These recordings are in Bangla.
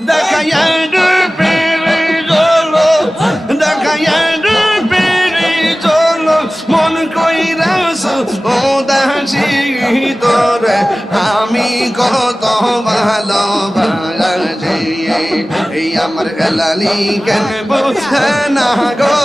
দেখাইয়া পেরে চলো দেখাইয়া পেরে চলো মন কইরাস ও দাসি তোরে আমি কত ভালোবাসি এই আমার হেলালি কেন বুঝে না গো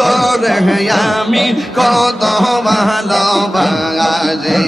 তোরে আমি কত ভালোবাসি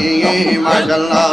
মাশাল্লাহ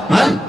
আমার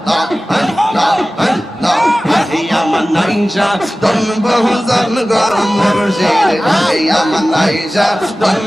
আইসা দল বহুজন গরম মুর্শিদ ভাই আমার আইসা দল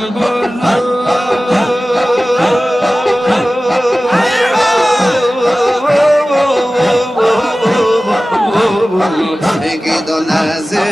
কীর্তন আছে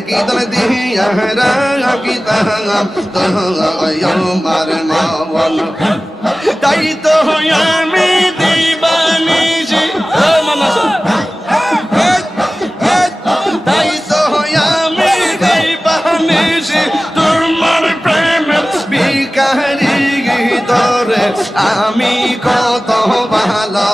কীর্তন দিয়া কীর্তন তো মার মা তাই তো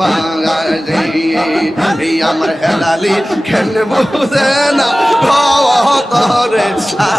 বাঙাল আমার হেলালি খেল বুঝে না। তরে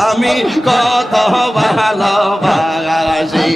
আমি কত ভালো বাঙালি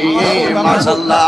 মশাল্লা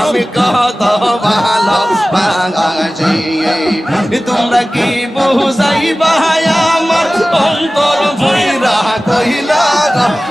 আমি কত ভালো বাঙালি তোমরা কি বুঝাইবা আমার অন্তর?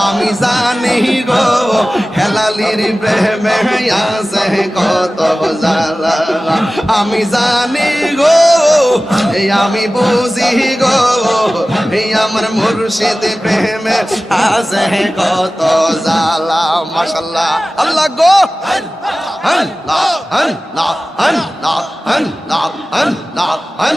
আমি জানি গো হেলালির প্রেমে আছে কত জালা আমি জানি গো এই আমি বুঝি গো এই আমার মুর্শিদ প্রেমে আছে কত জালা মাশাল্লাহ আল্লাহ গো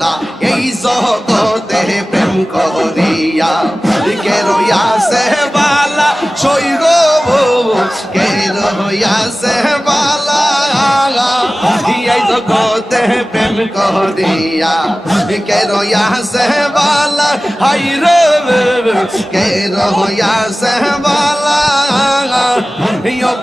আল্লাহ এই জগতে প্রেম করিয়া, কে রইয়াছে বালা, সৈর কে রইয়াছে বালা। এই জগতে প্রেম করিয়া, কে রইয়াছে বালা হাই রে কে রইয়াছে বালা।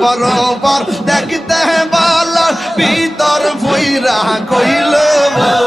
পরপর দেখতে বালা, ভিতর ফুইরা কইল বউ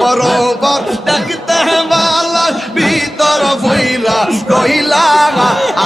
বরোবর দেখতে বালা, ভিতর ফুইরা কইলা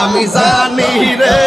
আমি জানি রে,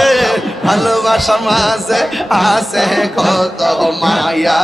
ভালোবাসা মাঝে আছে কত মায়া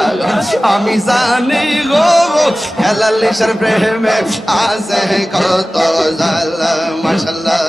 আমি জানি গো হেলালিশার প্রেমে আছে কত জালা মাশাল্লাহ।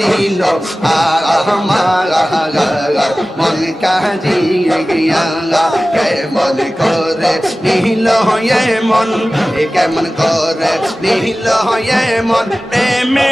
মুর্শিদ নীল আমার মন কাজিয়ে গিয়া কেমন করে নীল হয়ে মন? কেমন করে নীল হয়ে মন? প্রেমে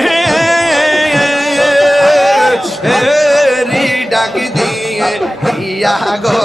রি ডাক দিয়ে ইয়া গো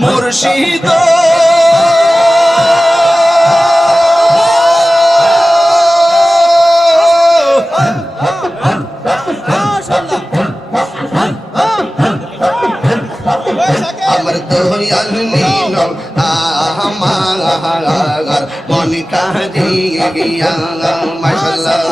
মুর্শিদ। আমার দয়াল নীল আমার মন কাজে গিয়া মাশাল্লাহ।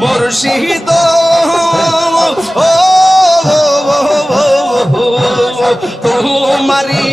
মুর্শিদ।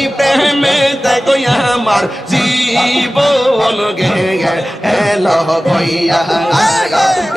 প্রেমে তাই আমার জীবন এলো বইয়া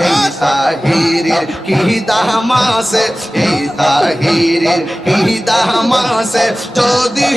এই তাহিরের কি দাম আছে? এই তাহিরের কি দাম আছে? যদি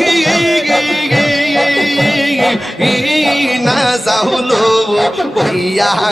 না যাহলো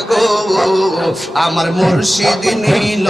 গো আমার মুর্শিদ নীল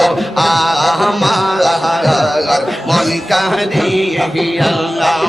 আমার মন কারিয়া তোমার আল্লাহ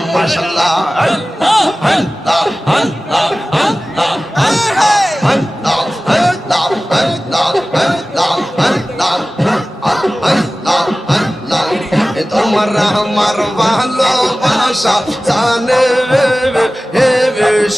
আমার ভালোবাসা জানে।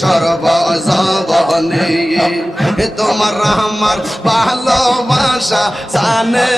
সর্বজবনে তোমার আমার ভালোবাসা জানে।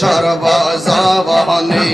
সর্বজবনে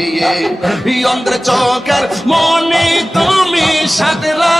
অন্ধ্র চোখের মনে তুমি সাদরা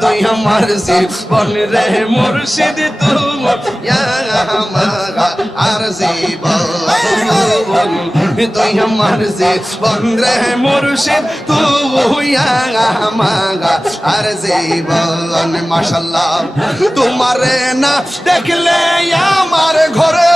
তুই আমার জীবন রে মুর্শিদ তোমার আর জীবন তুই আমার জীবন রে মুর্শিদ জীবন মাশাল্লাহ তোমার না দেখলে আমার ঘরে।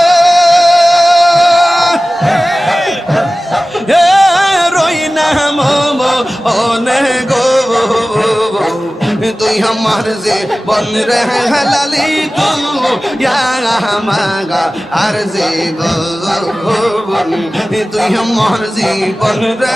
আমার যে বন রে লালি তু মাগা আর যে বন তুই আমার জীবন রে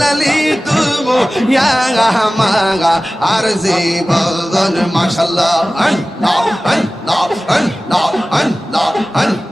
লালি তু মাগা আর যে বন মাশাল্লাহ আল্লাহ আল্লাহ আল্লাহ আল্লাহ আল্লাহ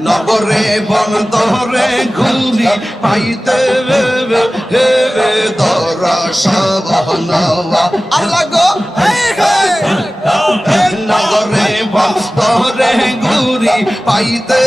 নগরে বন্দরে ঘুরি পাইতে দর সবনবা আল্লাহ গো নগরে বন্দরে ঘুরি পাইতে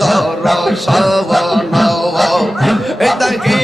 দর সবনবা এটা কি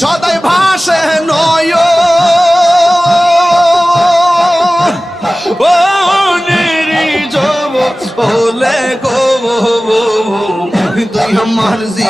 সদাই ভাসে নয়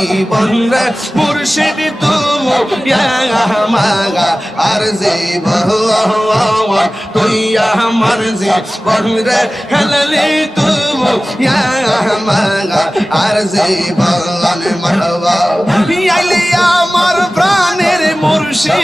জীবন মুর্শিদ তুমি মাগা, আর জীবন তুই আমার জীবন হেললি তুমি মাগা, আর জীবন মারবা আমার প্রাণের মুর্শিদ।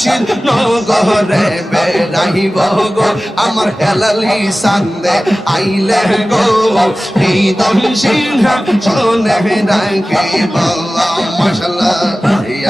মুর্শিদ নগরে বেড়াইব গো। আমার হেলালি সান্দে আইলে গো।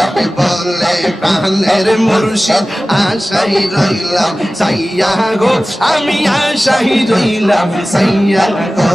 আমি বলে প্রাণের মুর্শিদ আশাই রইলাম। সাইয়া গো, আমি আশাই রইলাম। সাইয়া গো,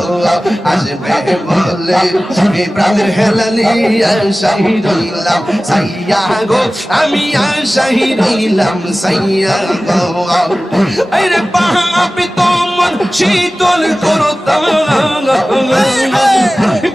আসবে বলে এই প্রাণের হেলালি আশাই রইলাম। সাইয়া গো, আমি আশাই রইলাম সাইয়া আরে পাপি তোমার শীতল করতাম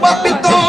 পাপি তোমার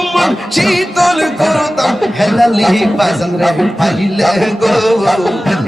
শীতল করতাম। হেলালি বাজান রে পাইলে গো।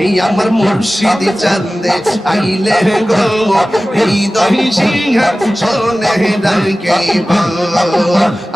এই আমার মুর্শিদ চান্দে আইলে গো। হৃদয় সিংহ সোনে ডাকে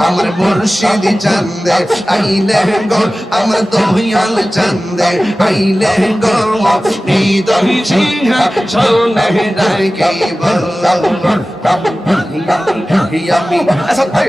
আমার মুর্শিদ চান্দে আইলে গো। আমার দহিয়াল চান্দে আইলে গো। হৃদয় সিংহ সোনে ডাকে ইয়ামি আসাতে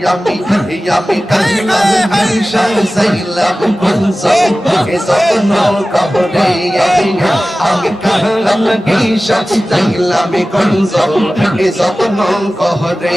ইয়ামি ইয়ামি কালিমা হাইশা সাইলাম কুনসো এসত কবরে আমি কাহাল গিশা সাইলাম কুনসো এসত কবরে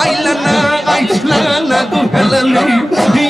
আইলা না আইলা না গো হেলালি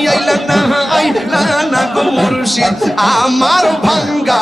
আইলা না আইলা না গো মুর্শিদ। আমার ভাঙ্গা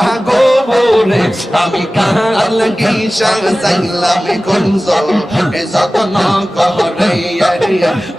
গোবরে আমি কাহাল গিশা সাইলাম কুনসো এসত কবরে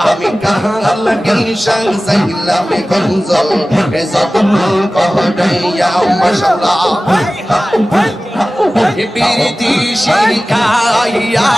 আমি কাহাল গিশা সাইলাম কুনসো এসত কবরে মাশাআল্লাহ। প্রীতি শিখাইয়া,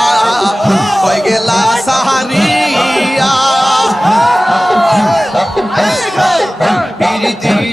হয়ে গেলা সাহারিয়া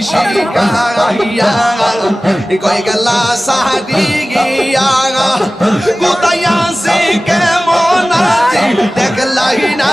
প্রীতি শিখাইয়া কয়ে গেলা সাহারিয়া কোথায় আসে কেমন আছে দেখলাই না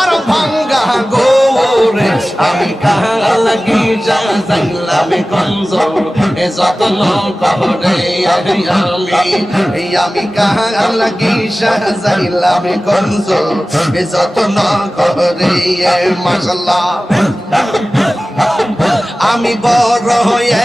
আমি কাহার লাগি যাইলাম গঞ্জ এ যত্ন করে আমি আমি কাহার লাগি গঞ্জ এ যত্ন করে মাসাল্লাহ আমি বড় হয়ে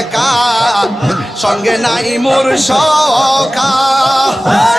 একা, সঙ্গে নাই মোর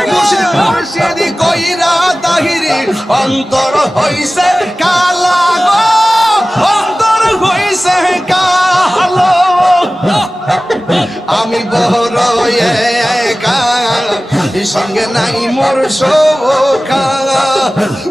মুর্শিদ মুর্শিদি কইরা তাহিরি, অন্তর হইছে কালা। আমি বড় সঙ্গে নাই মোর সৌখা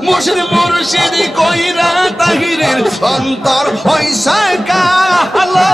মুর্শিদ মুর্শিদি কইরা তাহিরের অন্তর হইছে কালো।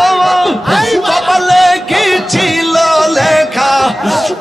কপালে কি ছিল লেখা?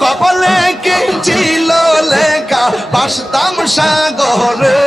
কপালে কি ছিল লেখা? বাসতাম সাগরে।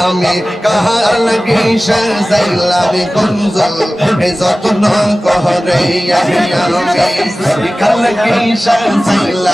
আমি কাহার লাগি সাজাইলাম কঞ্জল হে যত্ন করে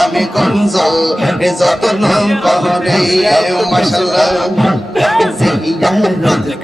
আমি কঞ্জল এ যত্ন করে মাশাল্লাহ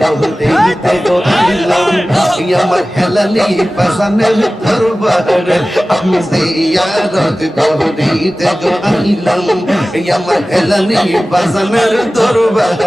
কাউতে তো দিলাম আমার হেলালি পাশানের দরবার আমি জিয়ারত কাউতে তো দিলাম আমার হেলালি পাশানের দরবার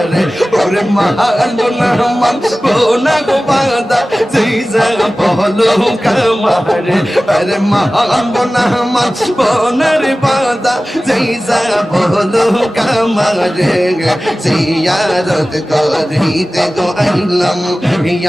ওরে মহাগুনা মানুষ গোনা গোবাদা জিজা বলো কামার আরে মহাগুনা মানুষ বোনার বাদা জিজা বলো কামার জিয়ারত কাউতে করিতে গো আইলাম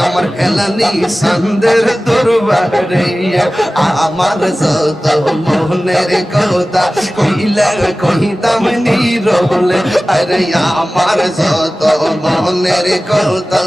আমার হেলালি সন্দের দরবারে আমার যত মনের কথা কইলা কহিতাম নিরলে আরে আমার যত মনের কথা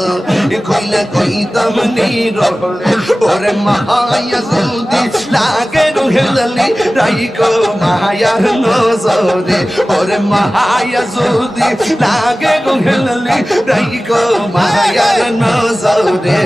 কইলা কহিতাম নিরলে ওরে মায়া যদি লাগে হেলালি রাইকো মায়ার নজরে। ওরে মায়া যদি লাগে গো হেলালি রাইকো মায়ার নজরে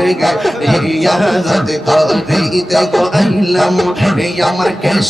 ইয়াজত করিতে আইলাম এই আমার কেশ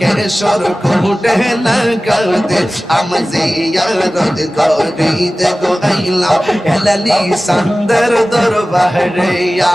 কেশর কোটে লাগাতে। আমি জিয়ারত করিতে গো আইলাম হেলালি সন্দর দরবারে, ইয়া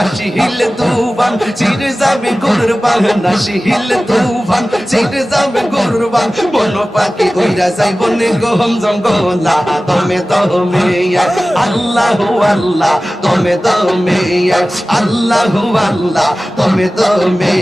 আসিহিল তুবান চিরে যাবে গরুর বান আসিহিল তুবান চিরে যাবে গরুর বান বলো পাখি উইরা যাইব নে গহম জঙ্গলা তমে তমে আল্লাহ আল্লাহ তমে তমে আল্লাহ আল্লাহ তমে তমে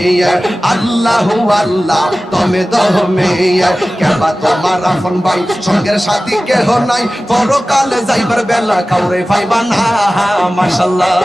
আল্লাহ আল্লাহ তুমি তুমি কেবা তোমার আপন ভাই? সঙ্গের সাথী কেহ নাই। পরকালে যাইবার বেলা কাউরে পাইবা না, মাশাল্লাহ।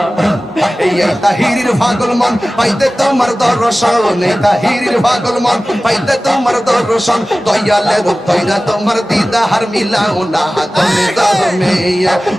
এই তাহিরির পাগল মন, পাইতে তোমার দর্শন। এই তাহিরির পাগল মন, পাইতে তোমার দর্শন। দয়ালের তৈরা তোমার দিদার মিলাও না তুমি তুমি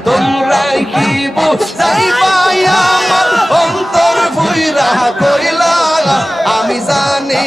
তোমরা কি বুঝাইবা আমার? অন্তর ফুইরা কইলা আমি জানি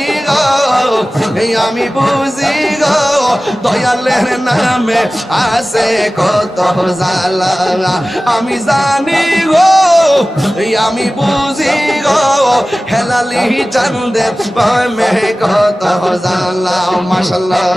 এই আমি বুঝি গো, দয়ালের নামে আছে কত জালা আমি জানি গো আমি বুঝি গো, হেলালি চন্দে মে কত জালা মাশাল্লাহ।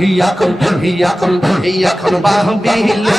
ইয়াকুন ইয়াকুন ইয়াকুন ইয়াকুন বাহবিলে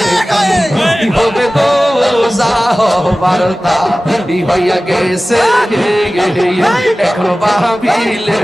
হবে গো যাহ বারতা ই হইয়া গেছে এখন বাহবিলে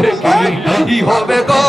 কি? হবে গো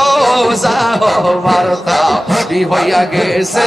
বারতা ই হইয়া গেছে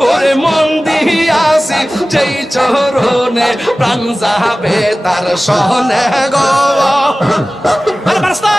ওরে মন দিয়াছি যেই চরণে প্রাণ যাবে তার সহনে গো। বারস্তা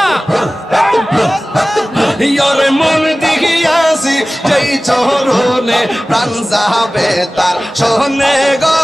ইয়রে মন দিয়াছি যেই চরণে প্রাণ যাবে তার শোনে গো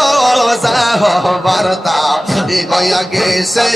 যাহ বার্তা এ গয়া গেছে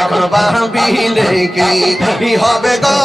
এখন ভাবিলে কি হবে গো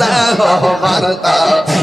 যাহ বার্তা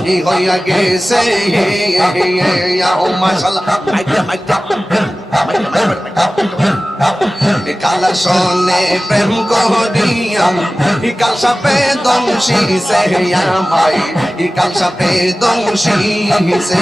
ই হইয়া গেছে মাইটা কালা শোনে প্রেম করিয়াম কাল সাপে দংশি সে আমাই কাল সাপে দংশি সে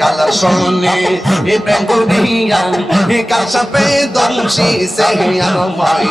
কালা শোনে প্রেম করিয়াম কাল সাপে দংশি সে আমাই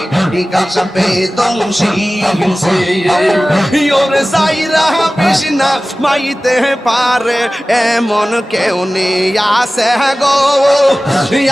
কাল সাপে দংশি সে ওরে সাইরা কৃষ্ণা মাইতে পারে, এমন কেউ নেই আসে গো।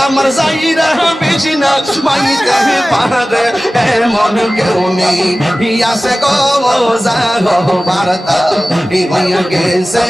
আমার সাইরা কৃষ্ণা মাইতে পারে এমন কেউ নেই। আসে গো যাগো বার্তা। হইয়া গেছে,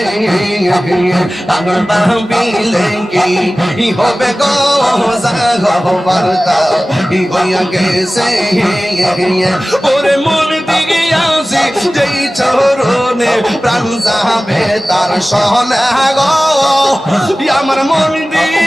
আমার বাবিলে কি হবে গো যাগো বার্তা। হইয়া গেছে, ওরে মন দিকে আসি যেই চরণে প্রাণ যাবে তার সহনা গো। আমার মন দিয়ে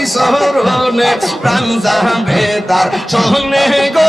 যেই চরণে প্রাণ যাবে তার সহনে গো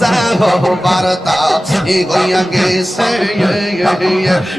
যাগো বার্তা ই হইয়া গেছে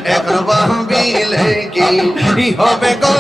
এখন ভাবিলে কি ই হবে গো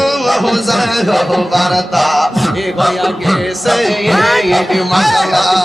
বার্তা ই হইয়া গেছে মাশাআল্লাহ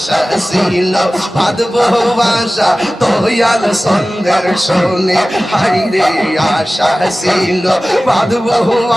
আশা ছিল বাঁধব বাসা তোয়াল সন্ধ্যের শোনে হাইরে আশা ছিল বাঁধব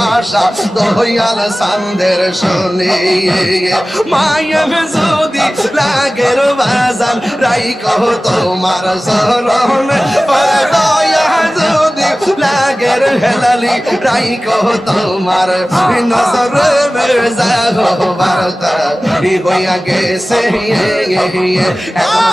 আশা তোয়াল সন্ধ্যের শোনে মায়ের যদি লাগের বাজান, রাইকো তোমার শরণ দয়া লাগের হেলালি রাইকো তোমার। নজর বার্তা হইয়া গেছে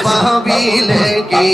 ভাবিলে কি?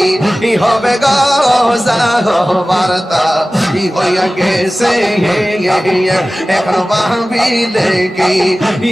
হবে বার্তা হইয়া গেছে এখন ভাবিলে কি?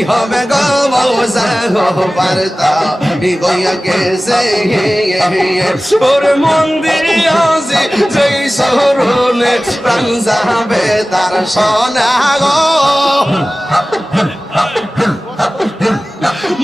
হবে বার্তা হইয়া গেছে ওর মন্দির আছে যেই শহরনে প্রাণ যাবে তার সোনা গো।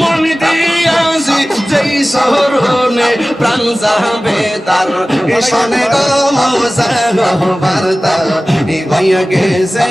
মনি দিয়াছি যেই শহরনে প্রাণ যাবে তার। শোনে গো যাগো বার্তা হইয়া গেছে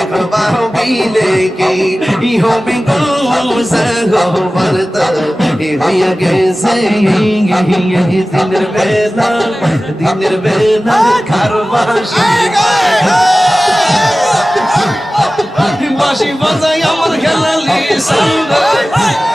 এখন বাহবিলে কি? ই গো যাগো বার্তা হইয়া গেছে দিনের বেলা দিনের বেলা খারবাসী বাসি। বাজাই আমার খেলালি সঙ্গে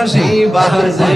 বাসি বাজে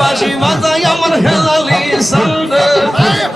বাসি বাজায় আমার হেলালি চন্দ।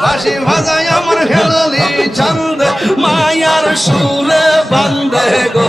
বাসি বাজায় আমার হেলালি চন্দ। মায়ার সুরে বান্ধে গো।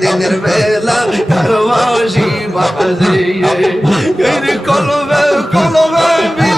দিনের বেলা কার বাসি বাজে কলবে কলবে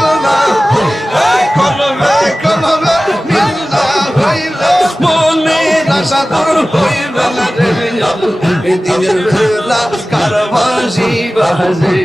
বাঁশি বাজে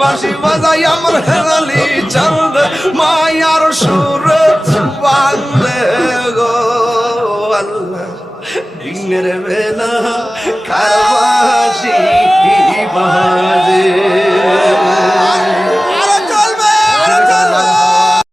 বাঁশি বাজাই আমার হেরালি চাঁদ মায়ার সুর